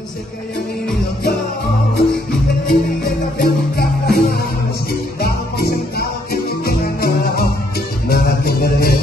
pensé que haya vivido todo y te dije que cambiar jamás. Daba por sentado que no queda nada, nada que perder.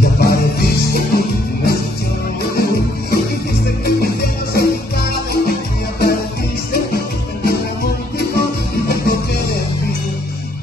Y apareciste y me sintió Dijiste que me entiendo sin nada y apareciste en el amor último y te toqué de ti.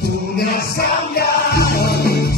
Tú me has cambiado,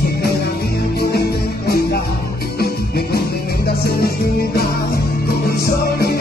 sé que era mía encontrar. Me complementas en la oscuridad, como el sol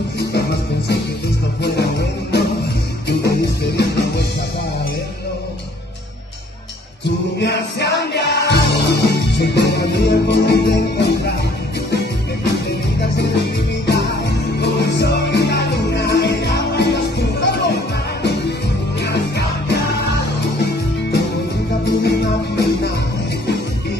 Tú me has cambiado,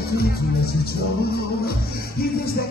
He thinks that